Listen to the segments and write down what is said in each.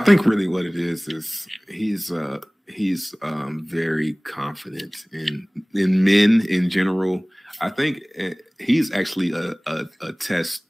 I think really what it is is he's uh he's um very confident in in men in general. I think eh, he's actually a a, a test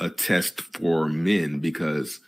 a test for men because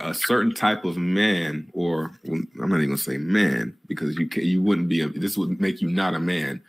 a certain type of man, or I'm not even gonna say man, because you can, you wouldn't be. A, this would make you not a man.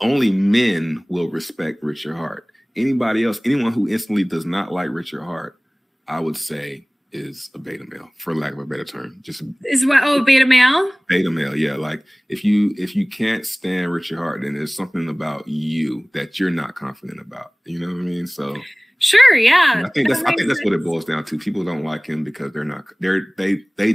Only men will respect Richard Heart. Anybody else, anyone who instantly does not like Richard Heart, I would say is a beta male, for lack of a better term. Just is what oh beta male? Beta male, yeah. Like if you if you can't stand Richard Heart, then there's something about you that you're not confident about. You know what I mean? So Sure, yeah. I think that's I think that's what it boils down to. People don't like him because they're not they're they they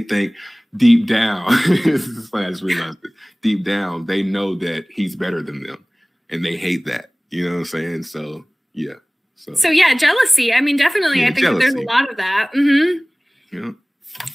think deep down, this is funny, I just realized it, deep down, they know that he's better than them. And they hate that. You know what I'm saying? So yeah. So, so yeah, jealousy. I mean, definitely, yeah, I think that there's a lot of that. Mm-hmm. Yeah.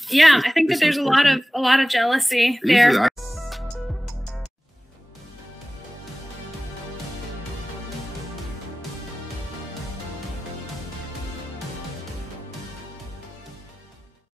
Yeah, I think that there's a lot of a lot of jealousy there.